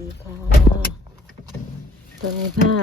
ดีค่ะตอนนี้ผ้า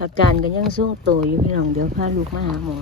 อาการก็ยังส่งโตวอยู่พี่น้องเดี๋ยวพาลูกมาหาหมอ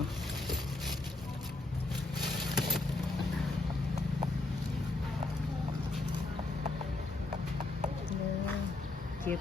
เจ็บ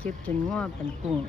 เจ็บจนงอเป็นกุ้ง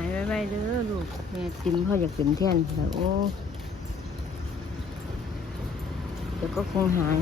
ายไวๆเด้อลูก แม่ติมพ่ออยากเป็นแท่นแต่โอ้เดี๋ยวก็คงหาย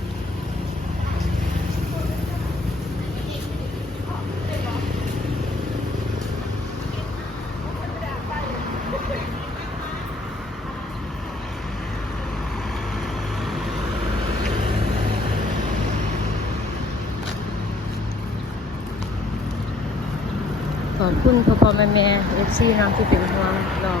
อบคุณพ่อพ่อแม่แม่เอฟซีน้องที่เป็นห่วงน้อง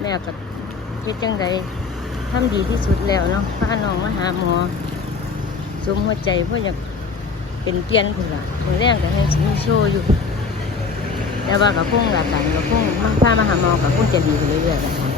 แม่ก็เฮ็ดจังไดทำดีที่สุดแล้วเนาะพาน้องมาหาหมอสมหัวใจเพราะอยากเป็นเกียนพุ่นล่ะมือแรงแต่ให้ชิมโชว์อยู่ แต่ว่ากับคงหลัการกับคงมันพามาหาหมอกับคงจะดีขึ้นเรื่อยๆนะคะ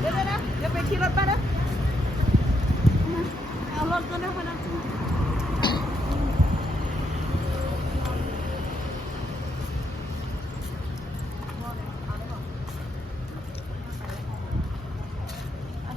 เดี๋ยวนะเดี๋ยวไปขี่รถไปนะเอารถก็ได้พนะ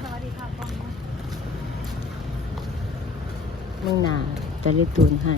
สวัสดีค่ะกล้องนะ มึงห ตะลิตูนให้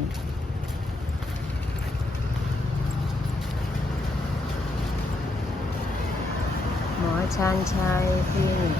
หมอชานชัยพี่ลินิก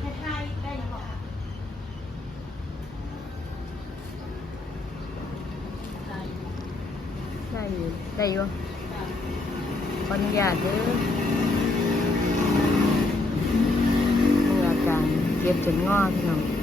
ให้ทายได้ยังบอก ได้อยู่ ได้อยู่ขออนุญาตเด้อมึงอาจารย์เก็บจนงอพี่น้อง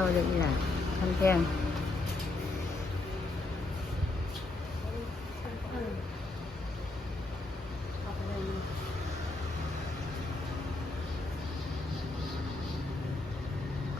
าเลยอีหล่ะทำแพง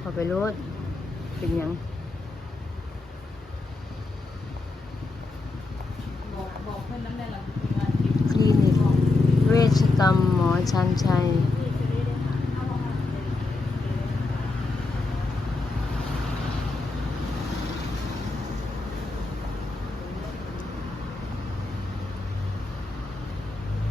ขอไปรถเป็นยังบอกบอกเพื่อนน้ำแน่ละคลินิกเวชกรรมหมอชันชัย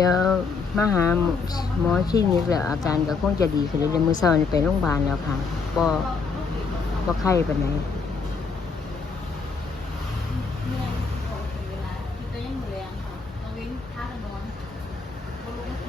เดี๋ยวมาหาหมอหมอคลินิกแล้วอาการก็คงจะดีขึ้นเดี๋ยวมือเช้านี่ไปโรงพยาบาลแล้วค่ะบ่บ่ไข้ปานไหน เมื่อยถึงเวลาที่จะยังเหมือนค่ะต้องวิ่งท่ากันนอนก็ลุกขึ้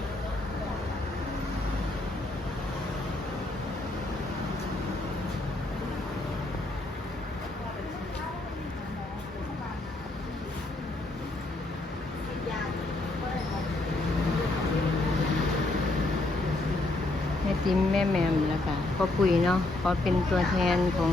น แม่ติมแม่แมมแล้วก็พ่อปุ๋ยเนาะขอเป็นตัวแทนของ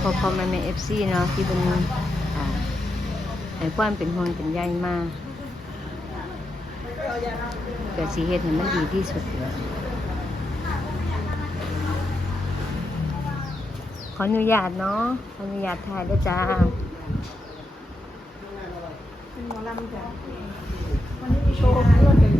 พ่อพ่อแม่แม่เอฟซีเนาะที่เป็นไอ้ความเป็นห่วงเป็นใยมากเกิดสีเฮ็ดให้มันดีที่สุดขออนุญาตเนาะขออนุญาตถ่ายด้วยจ้าวันนี้มีโชว์เพื่อนเลย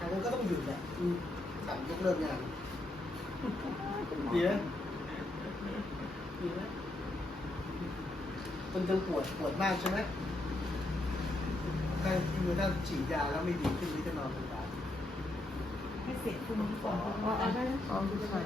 อันนั้น ก็ต้องหยุดแหละอืมสั่งยกเลิกงานดีไหมดีไหมมันจะปวดปวดมากใช่ไหมถ้าคือถ้าฉีดยาแล้วไม่ดีขึ้นนี่จะนอนโรงพยาบาลให้เสร็จคุณก่อนเอาเอาได้นะอ๋อค่ะ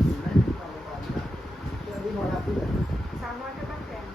ดีไหม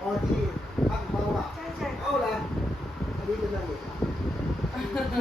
อ๋อที่พักเมาอะ ใช่ใช่ เอ้าละอันนี้เป็นนางเอกอะ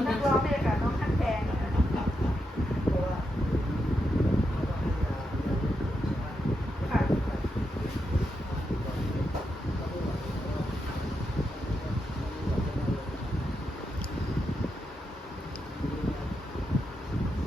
นักร้องเนี่ยค่ะน้องขั้นแพงค่ะ เพราะว่าเขาก็ให้ยาเรื่อง ค่ะ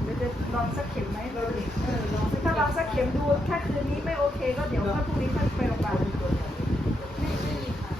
เดี๋ยวจะล องสักเข็มไหมเออลองถ้าลองสักเข็มดูถ้าคืนนี้ไม่โอเค ก็เดี๋ยวถ้าพรุ่งนี้ค่อยไปโรงพยาบาลไม่ไม่มีค่ะ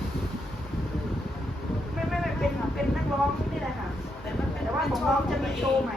ไม่ไม่ไม่เป็นเป็นนักร้องนี่แหละค่ะ แต่มันแต่ว่าของน้องจะมีโชว์ใหม่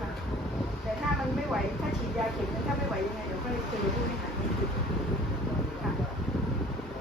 ค่ะแต่ถ้ามันไม่ไหวถ้าฉีดยาเข็มนึงถ้าไม่ไหวยังไงเดี๋ยวค่อยเจอผู้บริหารนี่ค่ะ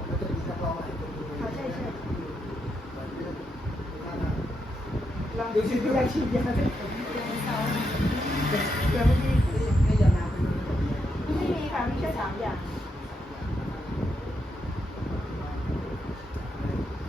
มันจะมีนักร้องหายคนดูค่ะใช่ใช่แบบเรื่องท่าทางลองฉีดยาฉีดยาเลย เดี๋ยวไม่มีค่ะไม่มีค่ะมีแค่สามอย่าง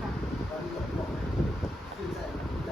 ค่ะ ตอนนี้เราบอกขึ้นใจใจ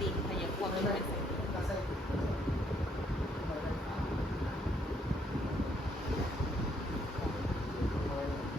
ตีนพยากรณ์เลย ก็ใช่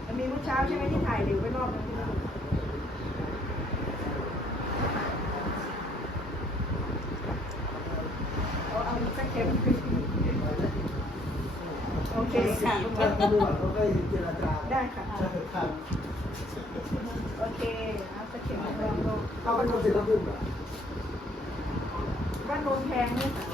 มันมีเมื่อเช้าใช่ไหมที่ถ่ายเร็วไปรอบนึงใช่ไหมเอาเอาอีกสักเข็มโอ เคค่ะ ท่านตำรวจเขาก็เจรจาได้ค่ะ ครับโอเคเอาสักเข็มลองดูเขาเป็นคนศิลปินเหรอบ้านโนนแพงนี่ค่ะ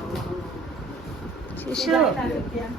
ชื่อชื่อได้ค่ะเตียง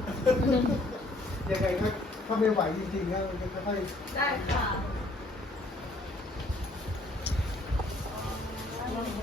ยังไงถ้าถ้าไม่ไหวจริงๆก็ค่อยได้ค่ะ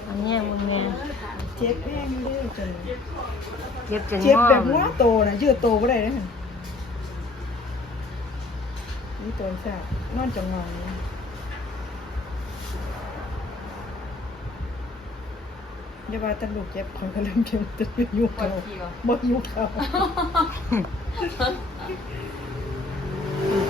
อันเนี้ยมึงแม่เจ็บแห้งอยู่ด้วยจนเจ็บจนเจ็บงอแบบหัวโตนะยืดโตก็ได้นะ นี่ตัวแสบนอนจังงองอย่าว่าแตลูกเจ็บของกระเริ่มเจ็บจะยุ่งเขาบ่ยุ่งเขา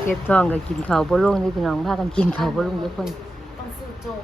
เก็บทองก็กินข้าวบ่ลงนี่พี่น้องพากันกินข้าวบ่ลงทุกคนต้องซื้อโจก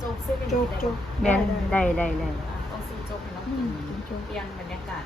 โจกเซเว่นโจกโจกแม่นได้ได้ได้ต้องซื้อโจกให้น้องอืกินมโจกเปลี่ยนบรรยากาศ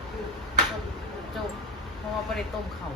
โจกเพราะว่าไม่ได้ต้มเขา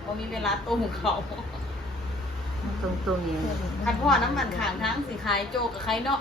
เพราะมีเวลาต้มเขา ตรงตรงๆเองคันพ่อน้ำมันขางทั้งสีขายโจกกับใครเนาะ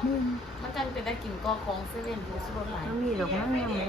มันจังเป็นได้กินก็ของเซเว่นผู้สุดหลายมันมีดอกมันยังไง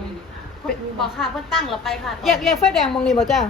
บอกค่ะเพิ่นตั้งเราไปค่ะอยากเรียกไฟแดงมองนี่บ่จ้า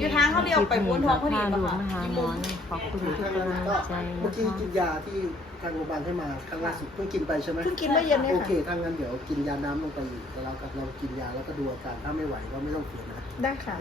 อยู่ทางเขาเดียวไปบนท้องพอดีพาป่ะลูกค่ะมาหาหมอนะขอบคุณๆทุกทางกำนั้ลันงก็ใจเมื่อนะกี้คะกินยาที่ทางโรงพยาบาลให้มาครั้งล่าสุดเพิ่งกินไปใช่ไหมเพิ่งกินเมื่อเย็นเนี่ยโอค่ะเคถ้างั้นเดี๋ยวกินยาน้ำลงไปอีกแล้วก็ลองกินยาแล้วก็ดูอาการถ้าไม่ไหวก็ไม่ต้องเปลี่ยนนะได้ค่ะ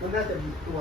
มันน่าจะมีตัว